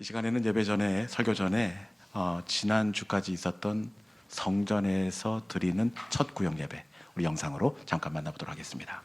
이 시간에는 예배 전에 설교 전에 어, 지난 주까지 있었던 성전에서 드리는 첫 구역 예배 우리 영상으로 잠깐 만나보도록 하겠습니다.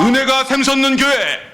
은혜가 샘솟는 교회.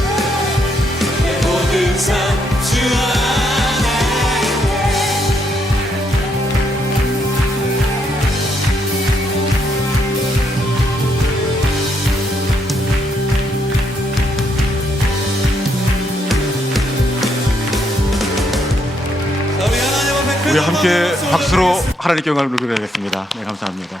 우리 함께 박수 박수로. 하나님께 영광을 누리겠습니다. 네, 감사합니다.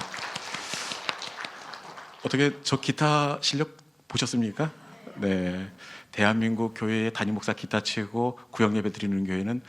어떻게 저 기타 실력 보셨습니까? 네. 대한민국 교회의 담임 목사 기타 치고 구역 예배 드리는 교회는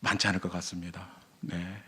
많지 않을 것 같습니다. 네.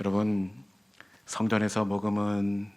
여러분 성전에서 머금은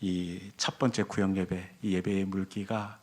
이 첫 번째 구역 예배, 이 예배의 물기가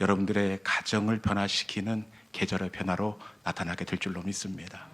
여러분들의 가정을 변화시키는 계절의 변화로 나타나게 될 줄로 믿습니다.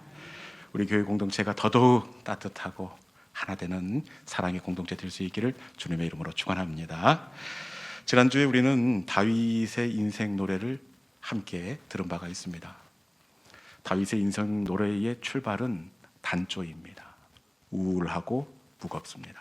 우리 교회 공동체가 더더욱 따뜻하고 하나 되는 사랑의 공동체 될 수 있기를 주님의 이름으로 축원합니다. 지난주에 우리는 다윗의 인생 노래를 함께 들은 바가 있습니다. 다윗의 인생 노래의 출발은 단조입니다. 우울하고 무겁습니다.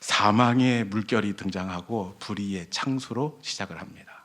사망의 물결이 등장하고 불의의 창수로 시작을 합니다.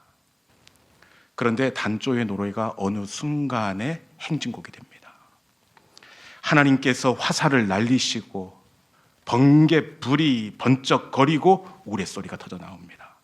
그런데 단조의 노래가 어느 순간에 행진곡이 됩니다. 하나님께서 화살을 날리시고 번개 불이 번쩍거리고 우레 소리가 터져 나옵니다.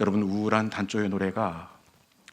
여러분 우울한 단조의 노래가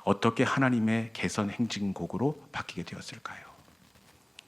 어떻게 하나님의 개선 행진곡으로 바뀌게 되었을까요?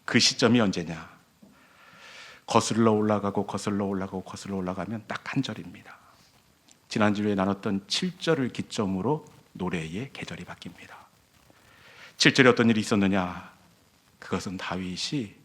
그 시점이 언제냐? 거슬러 올라가고 거슬러 올라가고 거슬러 올라가면 딱 한 절입니다. 지난주에 나눴던 7절을 기점으로 노래의 계절이 바뀝니다. 7절에 어떤 일이 있었느냐? 그것은 다윗이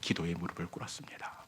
기도의 무릎을 꿇었습니다.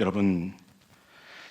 여러분,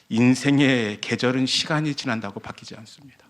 인생의 계절은 시간이 지난다고 바뀌지 않습니다.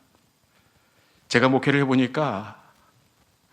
제가 목회를 해보니까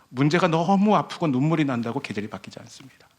문제가 너무 아프고 눈물이 난다고 계절이 바뀌지 않습니다.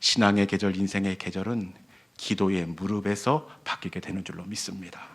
신앙의 계절, 인생의 계절은 기도의 무릎에서 바뀌게 되는 줄로 믿습니다.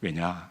왜냐?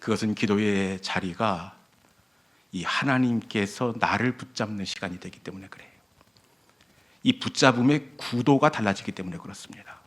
그것은 기도의 자리가 이 하나님께서 나를 붙잡는 시간이 되기 때문에 그래요. 이 붙잡음의 구도가 달라지기 때문에 그렇습니다.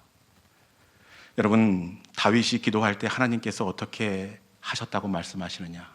여러분, 다윗이 기도할 때 하나님께서 어떻게 하셨다고 말씀하시느냐?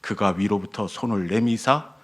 그가 위로부터 손을 내미사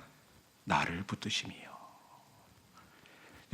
나를 붙드심이요.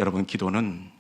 여러분 기도는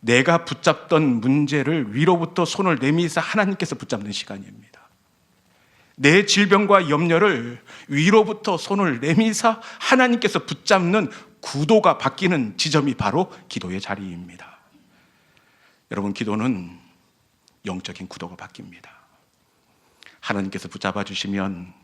내가 붙잡던 문제를 위로부터 손을 내미사 하나님께서 붙잡는 시간입니다. 내 질병과 염려를 위로부터 손을 내미사 하나님께서 붙잡는 구도가 바뀌는 지점이 바로 기도의 자리입니다. 여러분 기도는 영적인 구도가 바뀝니다. 하나님께서 붙잡아 주시면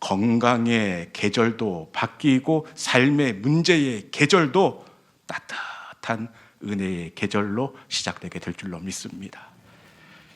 건강의 계절도 바뀌고 삶의 문제의 계절도 따뜻한 은혜의 계절로 시작되게 될 줄로 믿습니다.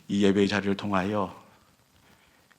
이 예배의 자리를 통하여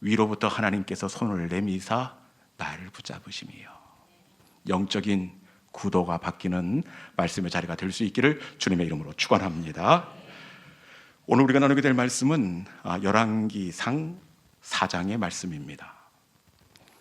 위로부터 하나님께서 손을 내미사 나를 붙잡으심이요. 영적인 구도가 바뀌는 말씀의 자리가 될 수 있기를 주님의 이름으로 축원합니다. 오늘 우리가 나누게 될 말씀은 아, 열왕기상 4장의 말씀입니다.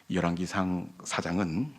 이 열왕기상 4장은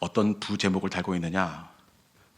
어떤 부 제목을 달고 있느냐?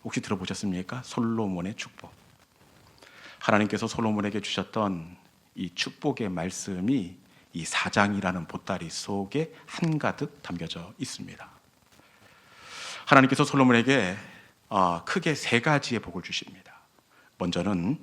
혹시 들어보셨습니까? 솔로몬의 축복. 하나님께서 솔로몬에게 주셨던 이 축복의 말씀이 이 사장이라는 보따리 속에 한가득 담겨져 있습니다. 하나님께서 솔로몬에게 아, 크게 세 가지의 복을 주십니다. 먼저는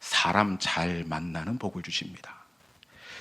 사람 잘 만나는 복을 주십니다.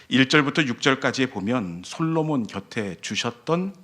1절부터 6절까지에 보면 솔로몬 곁에 주셨던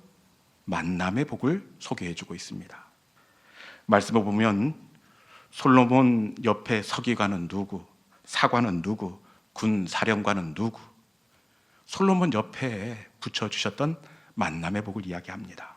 만남의 복을 소개해 주고 있습니다. 말씀을 보면 솔로몬 옆에 서기관은 누구, 사관은 누구, 군 사령관은 누구, 솔로몬 옆에 붙여 주셨던 만남의 복을 이야기합니다.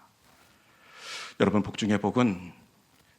여러분 복 중의 복은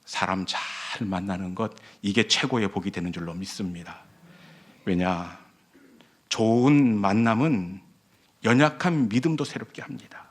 사람 잘 만나는 것 이게 최고의 복이 되는 줄로 믿습니다. 왜냐 좋은 만남은 연약한 믿음도 새롭게 합니다.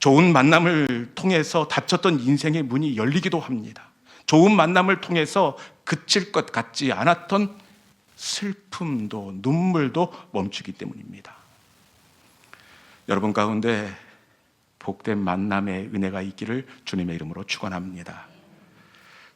좋은 만남을 통해서 닫혔던 인생의 문이 열리기도 합니다. 좋은 만남을 통해서 그칠 것 같지 않았던 슬픔도 눈물도 멈추기 때문입니다. 여러분 가운데 복된 만남의 은혜가 있기를 주님의 이름으로 축원합니다.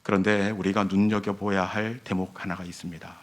그런데 우리가 눈여겨 보아야 할 대목 하나가 있습니다.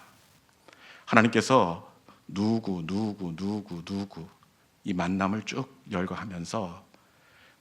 하나님께서 누구, 누구, 누구, 누구 이 만남을 쭉 열거하면서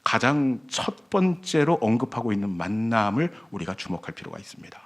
가장 첫 번째로 언급하고 있는 만남을 우리가 주목할 필요가 있습니다.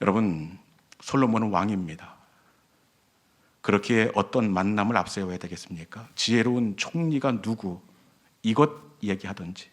여러분, 솔로몬은 왕입니다. 그렇게 어떤 만남을 앞세워야 되겠습니까? 지혜로운 총리가 누구, 이것 얘기하든지,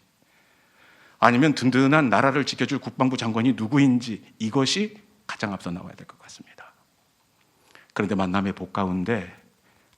아니면 든든한 나라를 지켜줄 국방부 장관이 누구인지 이것이 가장 앞서 나와야 될 것 같습니다. 그런데 만남의 복 가운데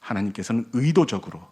하나님께서는 의도적으로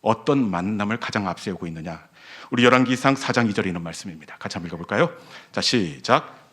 어떤 만남을 가장 앞세우고 있느냐? 우리 열왕기상 4장 2절에 있는 말씀입니다. 같이 한번 읽어볼까요? 자, 시작.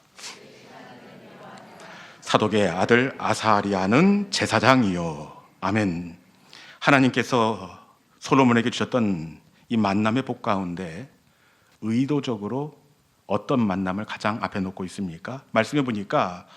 사독의 아들 아사리아는 제사장이요. 아멘. 하나님께서 솔로몬에게 주셨던 이 만남의 복 가운데 의도적으로 어떤 만남을 가장 앞에 놓고 있습니까? 말씀해 보니까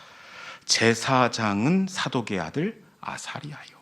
제사장은 사독의 아들 아사리아요.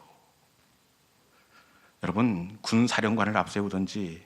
여러분 군 사령관을 앞세우든지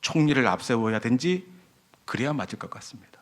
총리를 앞세워야 된지 그래야 맞을 것 같습니다.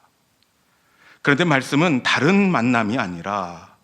그런데 말씀은 다른 만남이 아니라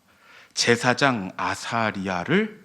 제사장 아사리아를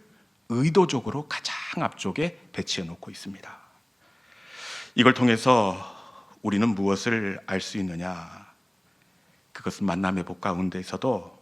의도적으로 가장 앞쪽에 배치해 놓고 있습니다. 이걸 통해서 우리는 무엇을 알 수 있느냐? 그것은 만남의 복 가운데서도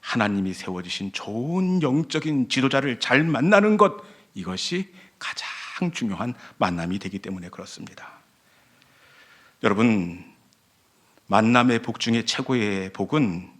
하나님이 세워주신 좋은 영적인 지도자를 잘 만나는 것 이것이 가장 중요한 만남이 되기 때문에 그렇습니다. 여러분 만남의 복 중에 최고의 복은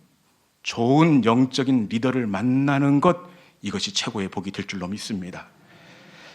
좋은 영적인 리더를 만나는 것 이것이 최고의 복이 될 줄로 믿습니다.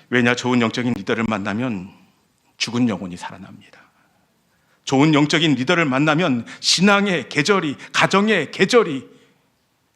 왜냐 좋은 영적인 리더를 만나면 죽은 영혼이 살아납니다. 좋은 영적인 리더를 만나면 신앙의 계절이 가정의 계절이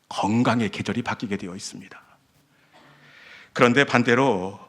건강의 계절이 바뀌게 되어 있습니다. 그런데 반대로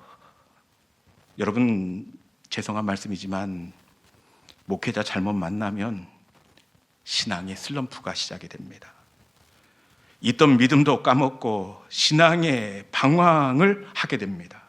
여러분 죄송한 말씀이지만 목회자 잘못 만나면 신앙의 슬럼프가 시작이 됩니다. 있던 믿음도 까먹고 신앙의 방황을 하게 됩니다.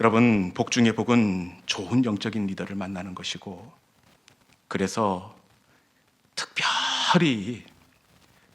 여러분, 복 중의 복은 좋은 영적인 리더를 만나는 것이고, 그래서 특별히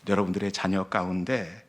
여러분들의 자녀 가운데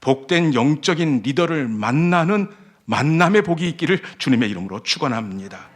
복된 영적인 리더를 만나는 만남의 복이 있기를 주님의 이름으로 축원합니다.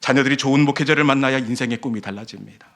자녀들이 좋은 목회자를 만나야 인생의 꿈이 달라집니다.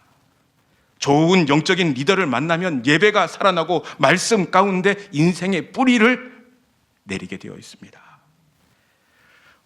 좋은 영적인 리더를 만나면 예배가 살아나고 말씀 가운데 인생의 뿌리를 내리게 되어 있습니다.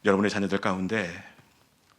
여러분의 자녀들 가운데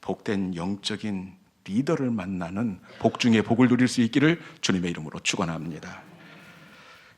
복된 영적인 리더를 만나는 복 중에 복을 누릴 수 있기를 주님의 이름으로 축원합니다.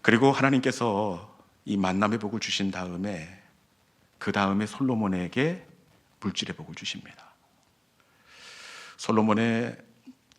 그리고 하나님께서 이 만남의 복을 주신 다음에 그 다음에 솔로몬에게 물질의 복을 주십니다. 솔로몬의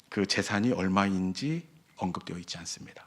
그 재산이 얼마인지 언급되어 있지 않습니다.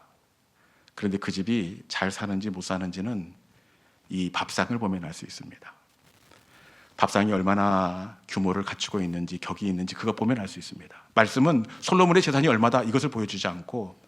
그런데 그 집이 잘 사는지 못 사는지는 이 밥상을 보면 알 수 있습니다. 밥상이 얼마나 규모를 갖추고 있는지 격이 있는지 그것 보면 알 수 있습니다. 말씀은 솔로몬의 재산이 얼마다 이것을 보여주지 않고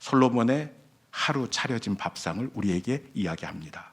솔로몬의 하루 차려진 밥상을 우리에게 이야기합니다.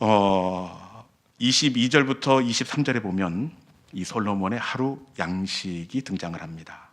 어, 22절부터 23절에 보면 이 솔로몬의 하루 양식이 등장을 합니다.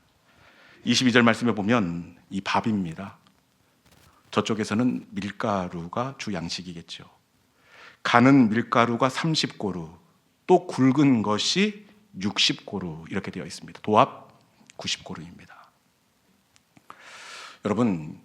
22절 말씀에 보면 이 밥입니다. 저쪽에서는 밀가루가 주 양식이겠죠. 가는 밀가루가 30고루, 또 굵은 것이 60고루 이렇게 되어 있습니다. 도합 90고루입니다. 여러분,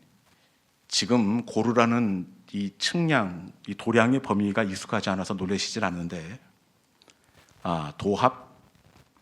지금 고루라는 이 측량, 이 도량의 범위가 익숙하지 않아서 놀라시질 않는데, 아, 도합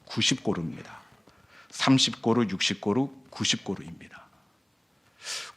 90고루입니다. 30고루, 60고루, 90고루입니다.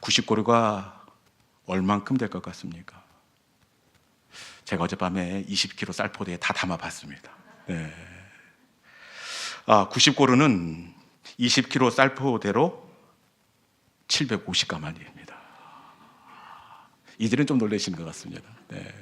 90고루가 얼만큼 될 것 같습니까? 제가 어젯밤에 20kg 쌀포대에 다 담아봤습니다. 네. 아, 90고루는 20kg 쌀포대로 750가마니입니다. 이들은 좀 놀라시는 것 같습니다. 네.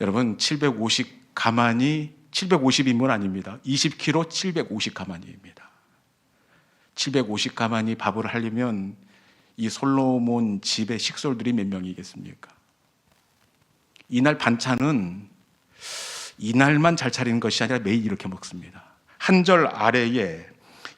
여러분, 750가마니 750인분 아닙니다. 20kg 750가마니입니다. 750가마니 밥을 하려면 이 솔로몬 집의 식솔들이 몇 명이겠습니까? 이날 반찬은 이날만 잘 차리는 것이 아니라 매일 이렇게 먹습니다. 한 절 아래에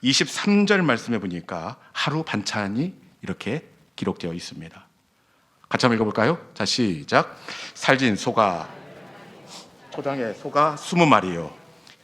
23절 말씀해 보니까 하루 반찬이 이렇게 기록되어 있습니다. 같이 한번 읽어볼까요? 자, 시작. 살진 소가, 초장에 소가 20마리요.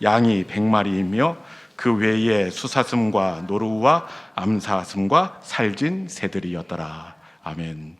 양이 100마리이며 그 외에 수사슴과 노루와 암사슴과 살진 새들이었더라. 아멘.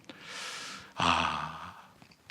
아,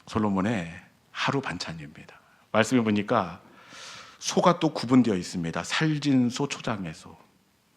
솔로몬의 하루 반찬입니다. 말씀해 보니까 소가 또 구분되어 있습니다. 살진 소, 초장의 소.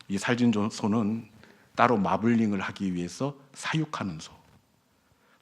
이 살진 소는 따로 마블링을 하기 위해서 사육하는 소.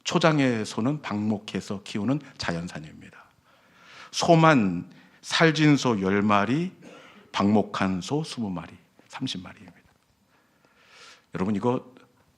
초장의 소는 방목해서 키우는 자연산입니다. 소만 살진 소 10마리, 방목한 소 20마리, 30마리입니다. 여러분 이거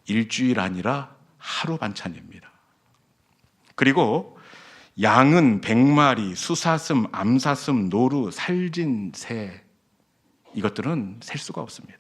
일주일 아니라 하루 반찬입니다. 그리고 양은 100마리, 수사슴, 암사슴, 노루, 살진, 새 이것들은 셀 수가 없습니다.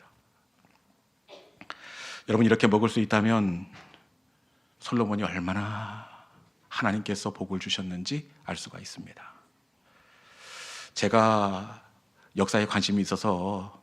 여러분 이렇게 먹을 수 있다면 솔로몬이 얼마나 하나님께서 복을 주셨는지 알 수가 있습니다. 제가 역사에 관심이 있어서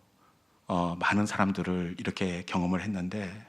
어, 많은 사람들을 이렇게 경험을 했는데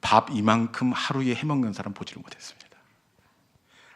밥 이만큼 하루에 해먹는 사람 보지를 못했습니다.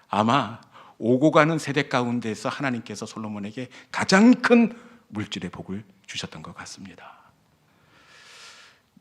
아마 오고 가는 세대 가운데서 하나님께서 솔로몬에게 가장 큰 물질의 복을 주셨던 것 같습니다.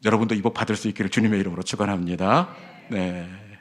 여러분도 이 복 받을 수 있기를 주님의 이름으로 축원합니다. 네.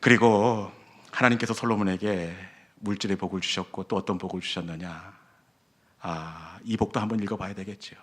그리고 하나님께서 솔로몬에게 물질의 복을 주셨고 또 어떤 복을 주셨느냐? 아, 이 복도 한번 읽어봐야 되겠죠.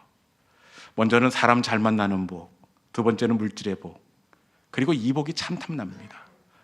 먼저는 사람 잘 만나는 복, 두 번째는 물질의 복, 그리고 이 복이 참 탐납니다.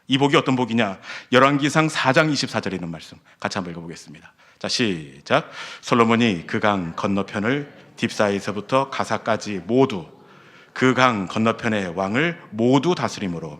이 복이 어떤 복이냐? 열왕기상 4장 24절에 있는 말씀 같이 한번 읽어보겠습니다. 자, 시작. 솔로몬이 그 강 건너편을 딥사에서부터 가사까지 모두 그 강 건너편의 왕을 모두 다스림으로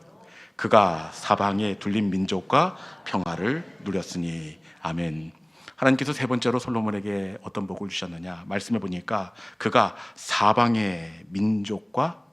그가 사방에 둘린 민족과 평화를 누렸으니 아멘. 하나님께서 세 번째로 솔로몬에게 어떤 복을 주셨느냐? 말씀해 보니까 그가 사방의 민족과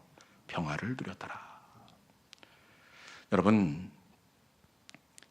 평화를 누렸더라. 여러분,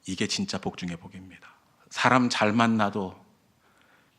이게 진짜 복 중의 복입니다. 사람 잘 만나도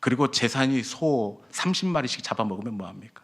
그리고 재산이 소 30마리씩 잡아먹으면 뭐합니까?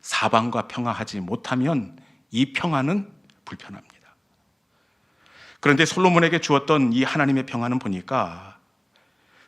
사방과 평화하지 못하면 이 평화는 불편합니다. 그런데 솔로몬에게 주었던 이 하나님의 평화는 보니까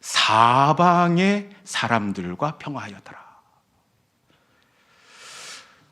사방의 사람들과 평화하였더라.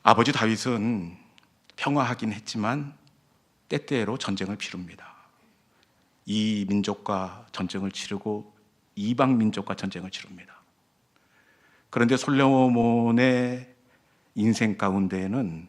아버지 다윗은 평화하긴 했지만 때때로 전쟁을 치릅니다. 이 민족과 전쟁을 치르고 이방 민족과 전쟁을 치릅니다. 그런데 솔로몬의 인생 가운데에는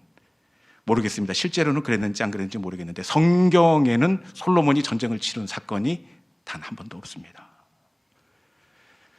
모르겠습니다. 실제로는 그랬는지 안 그랬는지 모르겠는데 성경에는 솔로몬이 전쟁을 치른 사건이 단 한 번도 없습니다.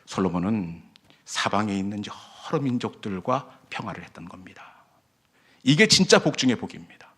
솔로몬은 사방에 있는 여러 민족들과 평화를 했던 겁니다. 이게 진짜 복 중의 복입니다.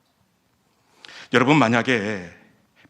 여러분 만약에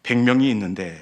100명이 있는데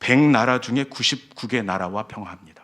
100나라 중에 99개 나라와 평화합니다.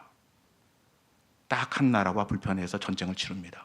딱 한 나라와 불편해서 전쟁을 치릅니다.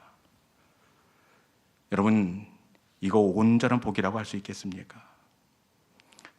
여러분 이거 온전한 복이라고 할 수 있겠습니까?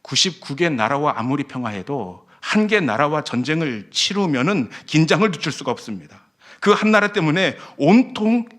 99개 나라와 아무리 평화해도 한 개 나라와 전쟁을 치르면은 긴장을 늦출 수가 없습니다. 그 한 나라 때문에 온통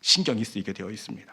신경이 쓰이게 되어 있습니다.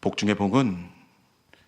복 중의 복은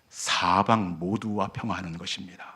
사방 모두와 평화하는 것입니다.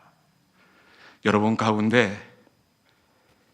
여러분 가운데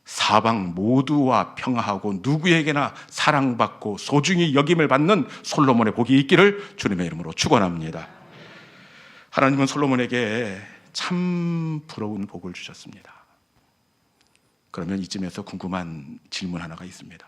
사방 모두와 평화하고 누구에게나 사랑받고 소중히 여김을 받는 솔로몬의 복이 있기를 주님의 이름으로 축원합니다. 하나님은 솔로몬에게 참 부러운 복을 주셨습니다. 그러면 이쯤에서 궁금한 질문 하나가 있습니다.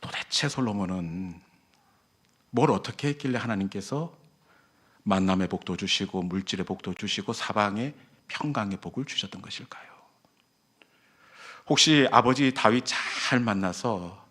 도대체 솔로몬은 뭘 어떻게 했길래 하나님께서 만남의 복도 주시고 물질의 복도 주시고 사방에 평강의 복을 주셨던 것일까요? 혹시 아버지 다윗 잘 만나서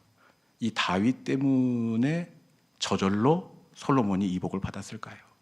이 다윗 때문에 저절로 솔로몬이 이 복을 받았을까요?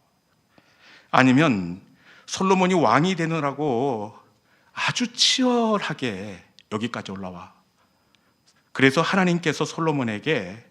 아니면 솔로몬이 왕이 되느라고 아주 치열하게 여기까지 올라와. 그래서 하나님께서 솔로몬에게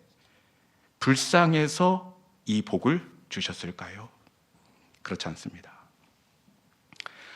불쌍해서 이 복을 주셨을까요? 그렇지 않습니다.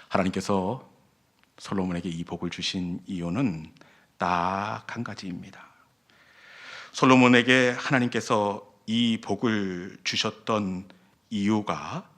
하나님께서 솔로몬에게 이 복을 주신 이유는 딱 한 가지입니다. 솔로몬에게 하나님께서 이 복을 주셨던 이유가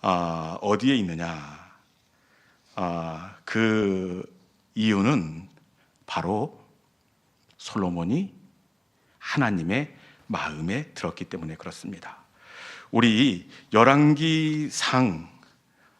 아, 어디에 있느냐? 아, 그 이유는 바로 솔로몬이 하나님의 마음에 들었기 때문에 그렇습니다. 우리 열왕기상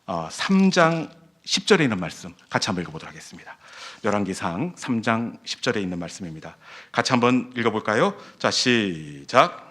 3장 10절에 있는 말씀 같이 한번 읽어보도록 하겠습니다. 열왕기상 3장 10절에 있는 말씀입니다. 같이 한번 읽어볼까요? 자 시작.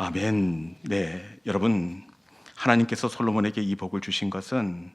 아멘. 네, 여러분 하나님께서 솔로몬에게 이 복을 주신 것은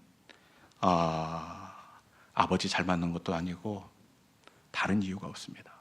아, 아버지 잘 맞는 것도 아니고 다른 이유가 없습니다.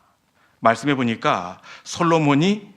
말씀해 보니까 솔로몬이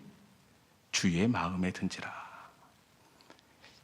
주의 마음에 든지라.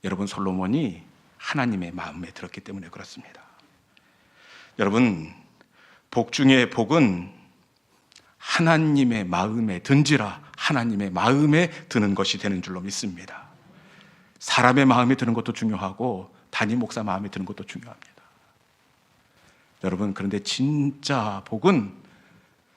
여러분 솔로몬이 하나님의 마음에 들었기 때문에 그렇습니다. 여러분 복 중에 복은 하나님의 마음에 든지라 하나님의 마음에 드는 것이 되는 줄로 믿습니다. 사람의 마음에 드는 것도 중요하고 단임 목사 마음에 드는 것도 중요합니다. 여러분 그런데 진짜 복은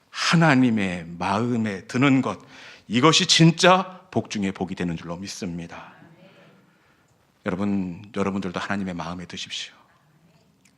하나님의 마음에 드는 것 이것이 진짜 복 중에 복이 되는 줄로 믿습니다. 여러분 여러분들도 하나님의 마음에 드십시오.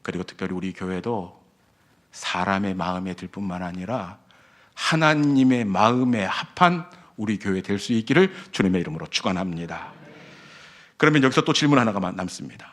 그리고 특별히 우리 교회도 사람의 마음에 들 뿐만 아니라 하나님의 마음에 합한 우리 교회 될 수 있기를 주님의 이름으로 축원합니다. 그러면 여기서 또 질문 하나가 남습니다.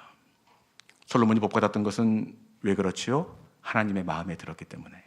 솔로몬이 복 받았던 것은 왜 그렇지요? 하나님의 마음에 들었기 때문에.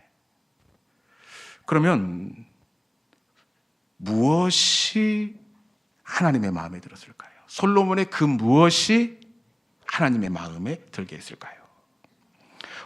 그러면 무엇이 하나님의 마음에 들었을까요? 솔로몬의 그 무엇이 하나님의 마음에 들게 했을까요?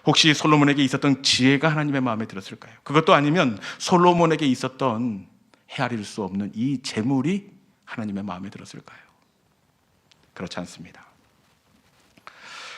혹시 솔로몬에게 있었던 지혜가 하나님의 마음에 들었을까요? 그것도 아니면 솔로몬에게 있었던 헤아릴 수 없는 이 재물이 하나님의 마음에 들었을까요? 그렇지 않습니다.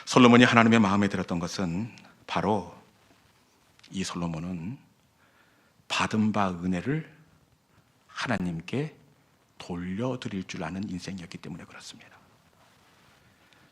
솔로몬이 하나님의 마음에 들었던 것은 바로 이 솔로몬은 받은 바 은혜를 하나님께 돌려드릴 줄 아는 인생이었기 때문에 그렇습니다.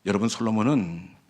여러분 솔로몬은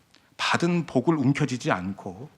받은 복을 움켜쥐지 않고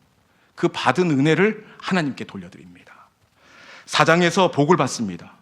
그 받은 은혜를 하나님께 돌려드립니다. 사장에서 복을 받습니다.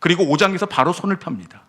그리고 5장에서 바로 손을 펴니다.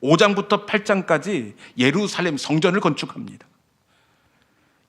5장부터 8장까지 예루살렘 성전을 건축합니다.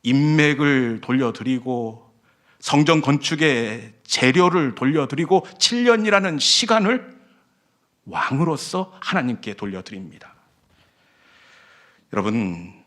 인맥을 돌려드리고 성전 건축의 재료를 돌려드리고 7년이라는 시간을 왕으로서 하나님께 돌려드립니다. 여러분,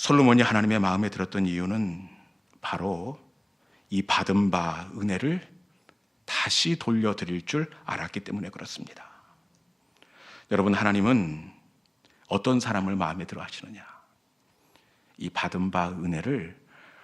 솔로몬이 하나님의 마음에 들었던 이유는 바로 이 받은 바 은혜를 다시 돌려드릴 줄 알았기 때문에 그렇습니다. 여러분, 하나님은 어떤 사람을 마음에 들어 하시느냐? 이 받은 바 은혜를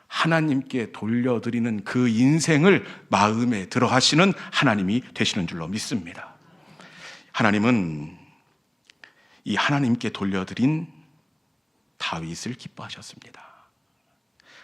하나님께 돌려드리는 그 인생을 마음에 들어 하시는 하나님이 되시는 줄로 믿습니다. 하나님은 이 하나님께 돌려드린 다윗을 기뻐하셨습니다.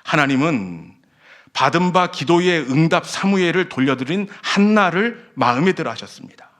하나님은 받은 바 기도의 응답 사무엘을 돌려드린 한나를 마음에 들어 하셨습니다.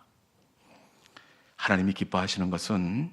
하나님이 기뻐하시는 것은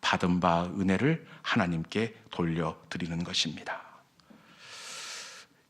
받은 바 은혜를 하나님께 돌려드리는 것입니다.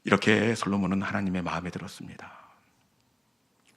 이렇게 솔로몬은 하나님의 마음에 들었습니다.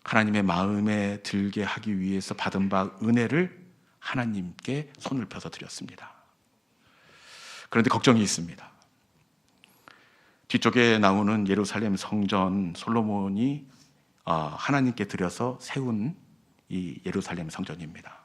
하나님의 마음에 들게 하기 위해서 받은 바 은혜를 하나님께 손을 펴서 드렸습니다. 그런데 걱정이 있습니다. 뒤쪽에 나오는 예루살렘 성전 솔로몬이 아, 하나님께 드려서 세운 이 예루살렘 성전입니다.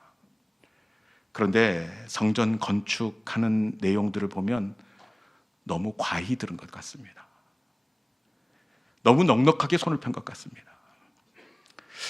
그런데 성전 건축하는 내용들을 보면 너무 과히 들은 것 같습니다. 너무 넉넉하게 손을 편 것 같습니다.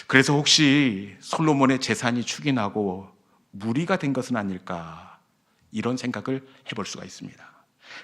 그래서 혹시 솔로몬의 재산이 축인하고 무리가 된 것은 아닐까 이런 생각을 해볼 수가 있습니다.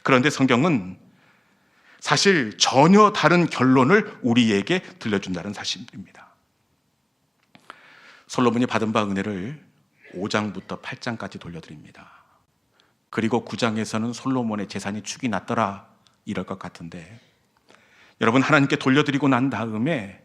그런데 성경은 사실 전혀 다른 결론을 우리에게 들려준다는 사실입니다. 솔로몬이 받은 바 은혜를 5장부터 8장까지 돌려드립니다. 그리고 9장에서는 솔로몬의 재산이 축이 났더라 이럴 것 같은데 여러분 하나님께 돌려드리고 난 다음에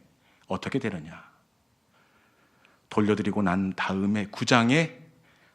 어떻게 되느냐? 돌려드리고 난 다음에 9장에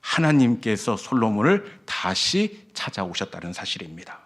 하나님께서 솔로몬을 다시 찾아오셨다는 사실입니다.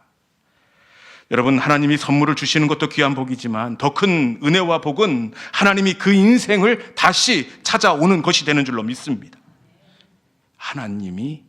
여러분, 하나님이 선물을 주시는 것도 귀한 복이지만 더 큰 은혜와 복은 하나님이 그 인생을 다시 찾아오는 것이 되는 줄로 믿습니다. 하나님이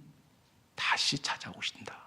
다시 찾아오신다.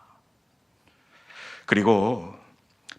그리고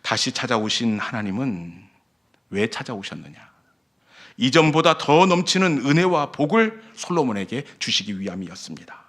다시 찾아오신 하나님은 왜 찾아오셨느냐? 이전보다 더 넘치는 은혜와 복을 솔로몬에게 주시기 위함이었습니다.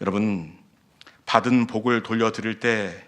여러분, 받은 복을 돌려드릴 때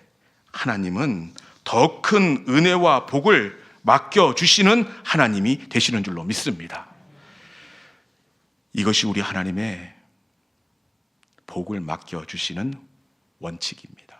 하나님은 더 큰 은혜와 복을 맡겨주시는 하나님이 되시는 줄로 믿습니다. 이것이 우리 하나님의 복을 맡겨주시는 원칙입니다.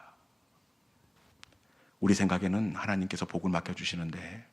우리 생각에는 하나님께서 복을 맡겨주시는데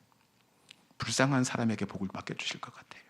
불쌍한 사람에게 복을 맡겨주실 것 같아요.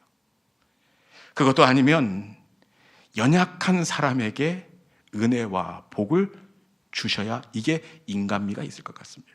그것도 아니면 연약한 사람에게 은혜와 복을 주셔야 이게 인간미가 있을 것 같습니다.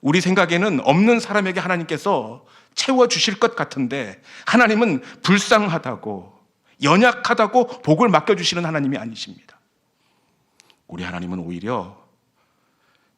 우리 생각에는 없는 사람에게 하나님께서 채워 주실 것 같은데 하나님은 불쌍하다고 연약하다고 복을 맡겨 주시는 하나님이 아니십니다. 우리 하나님은 오히려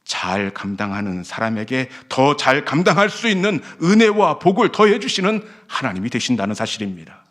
잘 감당하는 사람에게 더 잘 감당할 수 있는 은혜와 복을 더해 주시는 하나님이 되신다는 사실입니다.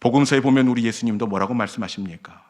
복음서에 보면 우리 예수님도 뭐라고 말씀하십니까?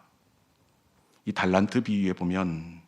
이 달란트 비유에 보면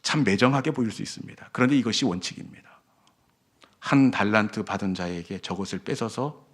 참 매정하게 보일 수 있습니다. 그런데 이것이 원칙입니다. 한 달란트 받은 자에게 저것을 뺏어서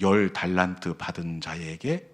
열 달란트 받은 자에게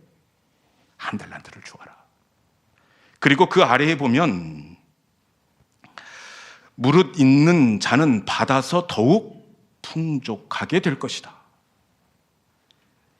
한 달란트를 주어라. 그리고 그 아래에 보면 무릇 있는 자는 받아서 더욱 풍족하게 될 것이다.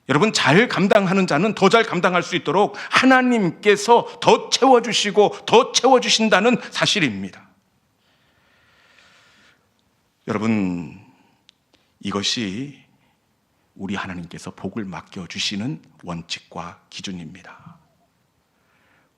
여러분, 잘 감당하는 자는 더 잘 감당할 수 있도록 하나님께서 더 채워주시고 더 채워주신다는 사실입니다. 여러분, 이것이 우리 하나님께서 복을 맡겨 주시는 원칙과 기준입니다.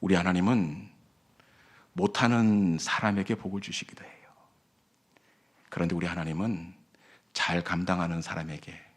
우리 하나님은 못하는 사람에게 복을 주시기도 해요. 그런데 우리 하나님은 잘 감당하는 사람에게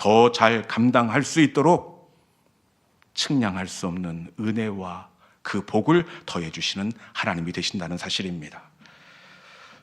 더 잘 감당할 수 있도록 측량할 수 없는 은혜와 그 복을 더해 주시는 하나님이 되신다는 사실입니다.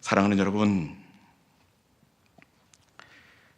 사랑하는 여러분,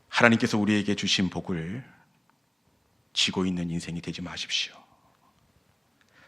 하나님께서 우리에게 주신 복을 지고 있는 인생이 되지 마십시오.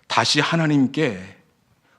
다시 하나님께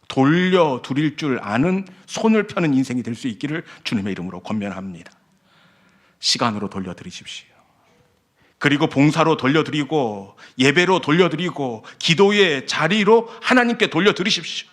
돌려 드릴 줄 아는 손을 펴는 인생이 될 수 있기를 주님의 이름으로 권면합니다. 시간으로 돌려 드리십시오. 그리고 봉사로 돌려드리고 예배로 돌려드리고 기도의 자리로 하나님께 돌려드리십시오.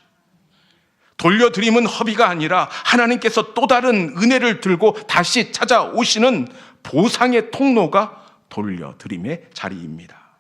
돌려드림은 허비가 아니라 하나님께서 또 다른 은혜를 들고 다시 찾아오시는 보상의 통로가 돌려드림의 자리입니다.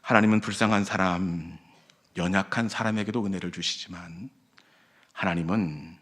하나님은 불쌍한 사람, 연약한 사람에게도 은혜를 주시지만 하나님은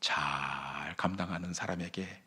잘 감당하는 사람에게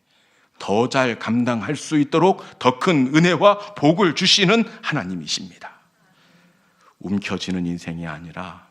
더 잘 감당할 수 있도록 더 큰 은혜와 복을 주시는 하나님이십니다. 움켜쥐는 인생이 아니라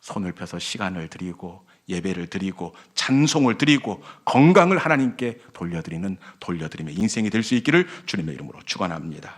손을 펴서 시간을 드리고 예배를 드리고 찬송을 드리고 건강을 하나님께 돌려드리는 돌려드림의 인생이 될 수 있기를 주님의 이름으로 축원합니다.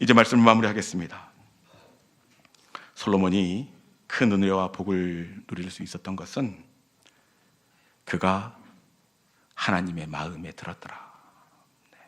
이제 말씀을 마무리하겠습니다. 솔로몬이 큰 은혜와 복을 누릴 수 있었던 것은 그가 하나님의 마음에 들었더라. 네.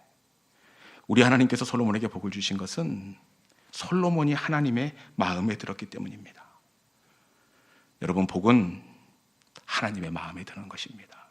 우리 하나님께서 솔로몬에게 복을 주신 것은 솔로몬이 하나님의 마음에 들었기 때문입니다. 여러분 복은 하나님의 마음에 드는 것입니다.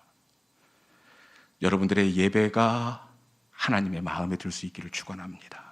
여러분들의 예배가 하나님의 마음에 들 수 있기를 축원합니다.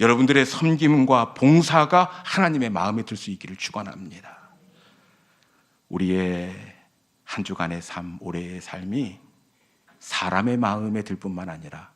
여러분들의 섬김과 봉사가 하나님의 마음에 들 수 있기를 축원합니다. 우리의 한 주간의 삶, 올해의 삶이 사람의 마음에 들 뿐만 아니라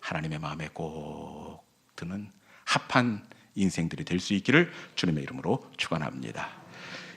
하나님의 마음에 꼭 드는 합한 인생들이 될 수 있기를 주님의 이름으로 축원합니다.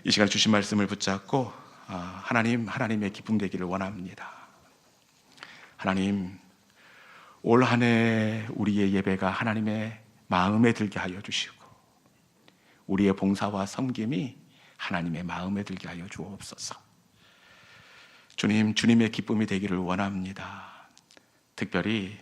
이 시간 주신 말씀을 붙잡고 아, 하나님 하나님의 기쁨 되기를 원합니다. 하나님 올 한해 우리의 예배가 하나님의 마음에 들게 하여 주시고 우리의 봉사와 섬김이 하나님의 마음에 들게 하여 주옵소서. 주님, 주님의 기쁨이 되기를 원합니다. 특별히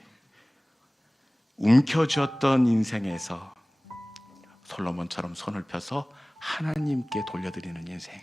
움켜쥐었던 인생에서 솔로몬처럼 손을 펴서 하나님께 돌려드리는 인생,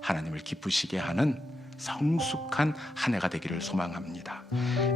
하나님을 기쁘시게 하는 성숙한 한 해가 되기를 소망합니다.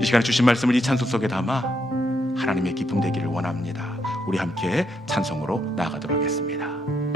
이 시간에 주신 말씀을 이 찬송 속에 담아 하나님의 기쁨 되기를 원합니다. 우리 함께 찬송으로 나아가도록 하겠습니다.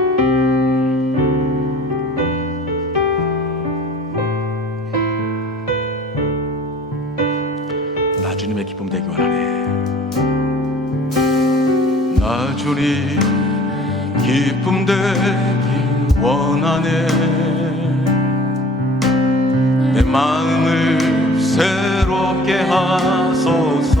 새롭게 하소서.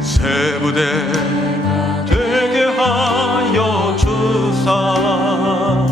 새 부대가 되게 하여 주사.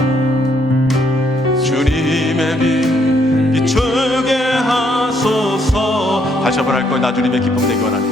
주님의 빛 비추게 하소서 다시 한번 할 거예요 나 주님의 기쁨 되기 원하네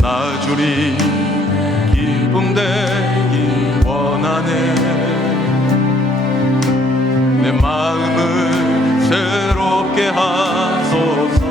나 주님 기쁨 되기 원하네 마음을 새롭게 하소서.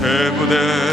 새 부대